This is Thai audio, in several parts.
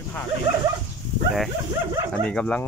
เป็นผ่าเองแต่อันนี้กำลัง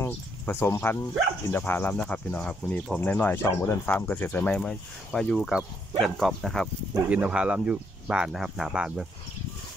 ผสมพันธุ์อินทผลัมนะครับพี่น้องครับวันนี้ผมน้อยๆช่องโมเดิร์นฟาร์มเกษตรสายไหมมามาอยู่กับเพื่อนกอบนะครับปลูกอินทผลัมอยู่บ้านนะครับหน้าบ้านเบิ่ง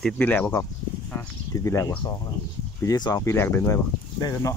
ติดปีแรกบ่ครับอะติดปีแรกบ่สองแล้วปีที่สองปีแรกเดินด้วยบ่ได้แล้วเนาะ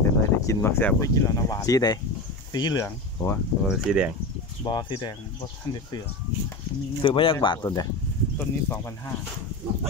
เดินด้วยได้กินบ่แซ่บบ่ได้กินแล้วนะหวานสีใดสีเหลืองโอ้โหสีแดงบอสีแดงบอท่านเด็ดเสือมีเงินซื้อมาจากบาทต้นเดียต้นนี้สองพันห้า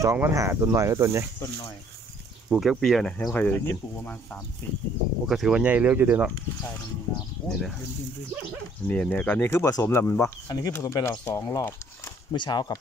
สองปัญหาต้นน้อยก็ต้นใหญ่ต้นน้อย ปลูกแค่ปีเดียวเนี่ยยังค่อยจะอัได้นกินี้นปลูกประมาณสามสี่โอ้ก็ถือว่าใหญ่เลี้ยวอยู่เด้เนาะใช่มันมีน้ำโอ้ยเดี๋ยวนะยืนยืนยืนนี่เนี่ยอันนี้คือผสมแล้วมันบ่อันนี้คือผสมไปแล้วสองรอบเมื่อเช้ากับ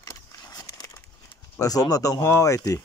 ผสมเราตรงห่อไว้ติ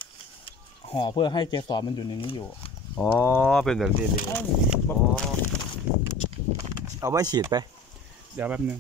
ห่อเพื่อให้เกสรมันอยู่ในนี้อยู่อ๋อเป็นแบบนี้นี่อ๋อเอามาฉีดไป เดี๋ยวแป๊บนึง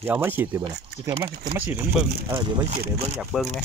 เดี๋ยวเอามาฉีดติบ่เนี่ยเดี๋ยวมาเดี๋ยวมาฉีดน้ำเบิ้งเออเดี๋ยวมาฉีดให้เบิ่งอยากเบิ่งไง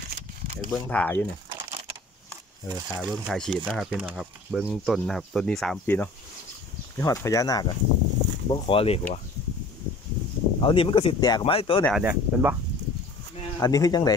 อยากเบิ่งถ่ายอยู่เนี่ย เออถ่ายเบิ่งถ่ายฉีดนะครับพี่น้องครับ เบิ่งต้นนะครับต้นนี้สามปีเนาะนี่หอดพญานาคอะบ่ขอเลขวะเอานี่มันก็สิแตกออกมาไอ้ตัวเนี่ยอันเนี่ยเป็นบ่อันนี้คือจังได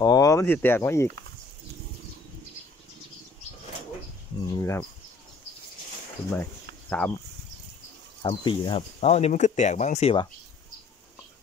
อ๋อมันสิแตกมาอีกอืมนี่นะครับขึ้นไปสามสามปีนะครับเอ้านี่มันคือแตกบ้างสิปะ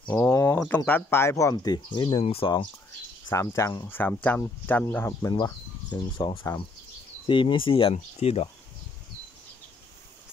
โอ้ต้องตัดปลายพร้อมตินี่หนึ่งสอง สามจังสามจันจันนะครับเหมือนว่าหนึ่งสองสามสี่มีสี่อันที่ดอก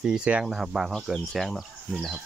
สี่แซงนะครับบางเขาเกินแซงเนาะนี่นะครับ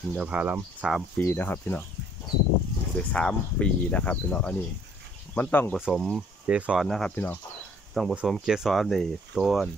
อินทผลัมสามปีนะครับพี่น้องเดี๋ยสามปีนะครับพี่น้องอันนี้ มันต้องผสมเกสรนะครับพี่น้องต้องผสมเกสรในต้น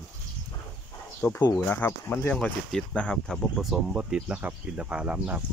ตัวผู้นะครับ มันเรื่องคอยติดติดนะครับ ถ้าบ่ผสมบ่ติดนะครับ อินทผลัมนะครับ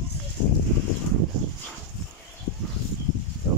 เดี๋ยว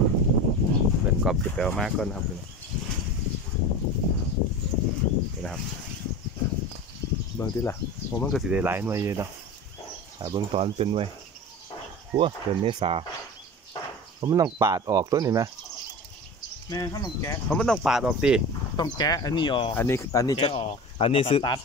เป็น กรอบจะแปลมากก่อนนะครับพี่น้องนี่นะครับเบิ่งที่ล่ะโอ้มันก็สิได้หลายหน่วยอยู่เนาะถ้าเบิ่งตอนเป็นหน่วยหัวเดือนเมษาเพราะมันต้องปาดออกตัวนี้ไหมแม่ถ้าต้องแกะเพราะมันต้องปาดออกตีต้องแกะอันนี้ออกอันนี้อันนี้จะแกะออกอันนี้ซื้อตัด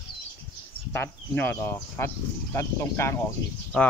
ตัดยอดออกตัดตัดตรงกลางออกอีกอ่า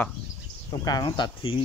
ตรงกลางต้องตัดทิ้ง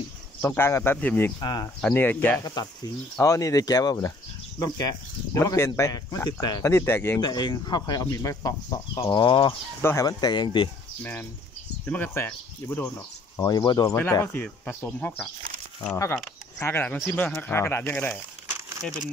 ต้องการกับตัดทิมอีก อ่าอันนี้ก็แกะยอดก็ตัดทิ้งเอาอันนี้ได้แกะว่าบ่นะต้องแกะมันเป็นไปมันติดแตกอันนี้แตกเอง แต่เองเข้าใครเอามีดมาเตาะเตาะเตาะอ๋อ ต้องให้มันแตกเองติแมนเดี๋ยวมันก็แตกอย่าไปโดนหรอกอ๋ออย่าว่าโดนมันเวลาแตกเขาสีผสมเข้ากับอ่าเข้ากับหากระดาษมันซิมเบอร์หาอ่ากระดาษยังไงได้ให้เป็น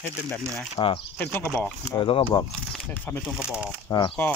ให้เป็นแบบนี้นะอ่าให้เป็นต้นกระบอกเออต้องก็บอกให้ทำเป็นต้นกระบอกอ่า ก็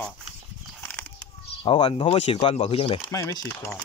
เอาอันเขามาฉีดก่อนบอกคือจังไดไม่ไม่ฉีดก่อน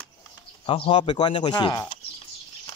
เอาฮอบไปก่อนยังค่อยถ้าฉีด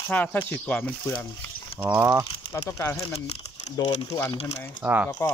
ถ้าถ้าฉีดก่อนมันเปลือง อ๋อ เราต้องการให้มันโดนทุกอันใช่ไหมอ่า แล้วก็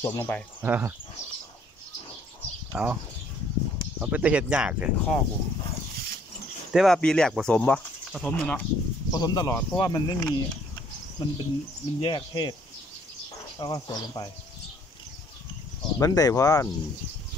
สวมลงไปเอาเอาไปแต่เฮ็ดยากเลยข้อกูแต่ว่าปีแรกผสมบ่ผสมอยู่เนาะผสมตลอดเพราะว่ามันไม่มี มันเป็นมันแยกเพศ แล้วก็สวมลงไปมันได้เพราะอัน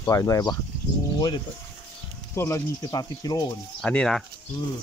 ปล่อยหน่วยบ่โอ้ยเดี๋ยวท่วมเรามีสิบสามสิบกิโลนี่อันนี้นะเออ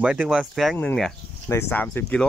หมายถึงว่าแซงหนึงเนี่ยได้30กิโล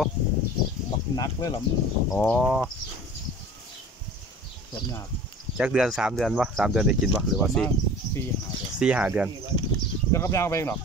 บักนักเลยเหรอมึงอ๋อเสียบหยาบจักเดือนสามเดือนบ่สามเดือนได้กินบ่หรือว่าสี่สี่หาเดือนสี่ห้าเดือนแล้วก็ไม่เอาไปเองหรอก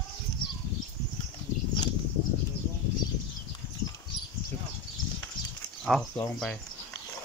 เอาสวมลงไป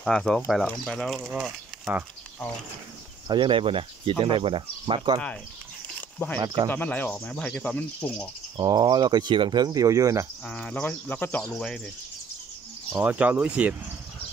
อ่าสองไปสแล้ววมลงไปแล้วก็อะเอาเอายังไงบ่เนี่ยกรีดยังไงบ่เนี่ยมัดก่อนใช่ บ่ให้มัดเกก่อน สรมันไหลออกไหมบ่ให้เกสรมันปุ่งออก อ๋อแล้วก็ฉีดหลังเทิงที่เอาเยอะนะอ่าแล้วก็แล้วก็เจาะรูไว้เลยอ๋อเจอรู้ฉีด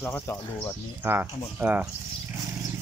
แล้วก็เจาะรูแบบนี้ อ่าทั้งหมดอ่า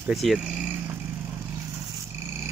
ก็ฉีด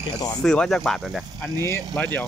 เกสรซื้อมาจากบาทตัวเนี่ยอันนี้ร้อยเดียว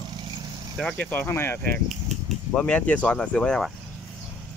แต่ว่าเกสรข้างในอะแพงว่าแม่นเจสอนน่ะซื้อมาจากบาท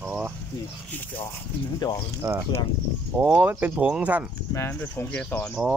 อ๋อ นี่มันจะออกนี่มันจะออกเออ เปลืองโอ้มันเป็นผงสั้นแม้เป็นผงเกสรอ๋อ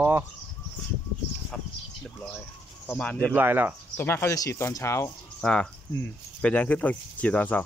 เรียบร้อย ประมาณนี้เรียบร้อยแล้วส่วนมากเขาจะฉีดตอนเช้า อ่า อืมเป็นยังคือต้องฉีดตอนเช้า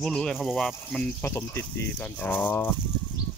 ผู้รู้กันเขาบอกว่ามันผสมติดดีตอนอ๋เช้า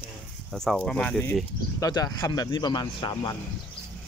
เอออตอนเช้าประมาณผติดนี้ดีเราจะทำแบบนี้ประมาณสามวัน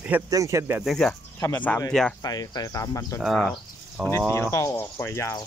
เฮ็ดจังเฮ็ดแบบจังเสียทำแบบนี้สามเลยเที่ยใส่ใส่สามวันตอนอ่าเช้าอ๋อวันที่สี่แล้วก็เอาออกปล่อยยาว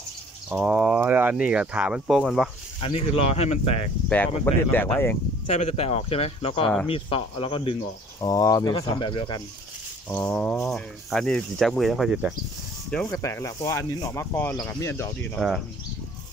อ๋อแล้วอันนี้ก็ถามมันโป้งกันปะอันนี้คือรอให้มันแตก แตกพอมันไม่ได้แตกมาเอง ใช่ มันจะแตกออกใช่ไหมแล้วก็อ่าเอามีดเสาะแล้วก็ดึงออก อ๋อมีแล้วก็ทำแบบเดียวกัน อ๋อเอออันนี้สิจักมือยังค่อยสิแตกเดี๋ยวมันก็แตกแหละเพราะว่าอันนี้ออกมาก่อนแล้วก็มีอันดอกดีเราอ่า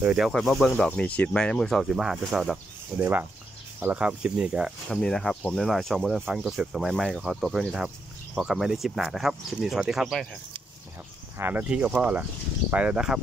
เออเดี๋ยวค่อยมาเบิ่งดอกนี่ฉีดไหมมือเสาสิมาหาจะเสาดอกบ่ได้บ้างเอาละครับคลิปนี้ก็ทำนี้นะครับ ผมน้อยๆช่องโมเดิร์นฟังตัวเสร็จสมัยใหม่ก็ขอตัวเพื่อนนี้นะครับพอกันไม่ได้คลิปหนานะครับคลิปนี้สวัสดีครับไปค่ะนะครับหานาทีก็พอละไปแล้วนะครับ